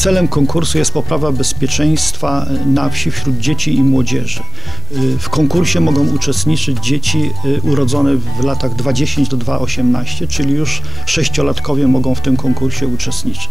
Celem konkursu jest poprawa bezpieczeństwa na wsi wśród dzieci i młodzieży. W konkursie mogą uczestniczyć dzieci urodzone w latach 20 do 2,18, czyli już sześciolatkowie mogą w tym konkursie uczestniczyć.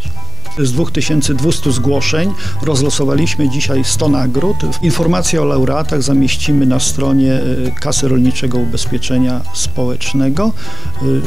Z 2200 zgłoszeń rozlosowaliśmy dzisiaj 100 nagród. Informacje o laureatach zamieścimy na stronie y, Kasy Rolniczego Ubezpieczenia Społecznego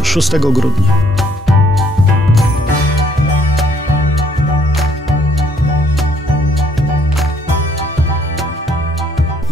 6 y, grudnia.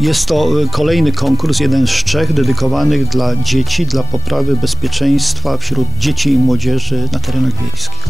Jest to y, kolejny konkurs, jeden z trzech dedykowanych dla dzieci, dla poprawy bezpieczeństwa wśród dzieci i młodzieży na terenach wiejskich.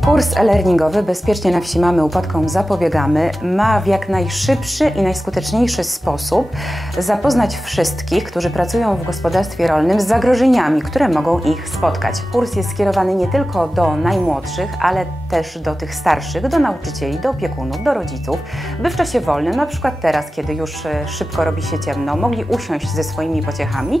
Kurs e-learningowy Bezpiecznie na wsi mamy, upadkom zapobiegamy ma w jak najszybszy i najskuteczniejszy sposób zapoznać wszystkich, którzy pracują w gospodarstwie rolnym z zagrożeniami, które mogą ich spotkać. Kurs jest skierowany nie tylko do najmłodszych, ale też do tych starszych, do nauczycieli, do opiekunów, do rodziców, by w czasie wolnym, na przykład teraz, kiedy już e, szybko robi się ciemno, mogli usiąść ze swoimi pociechami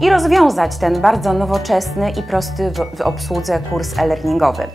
i rozwiązać ten bardzo nowoczesny i prosty w, obsłudze kurs e-learningowy.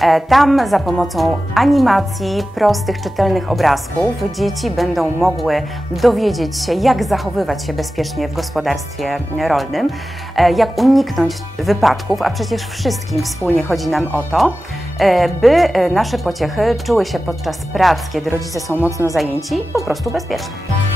E, tam za pomocą animacji, prostych, czytelnych obrazków dzieci będą mogły dowiedzieć się, jak zachowywać się bezpiecznie w gospodarstwie rolnym, e, jak uniknąć wypadków, a przecież wszystkim wspólnie chodzi nam o to, e, by nasze pociechy czuły się podczas prac, kiedy rodzice są mocno zajęci, po prostu bezpieczne.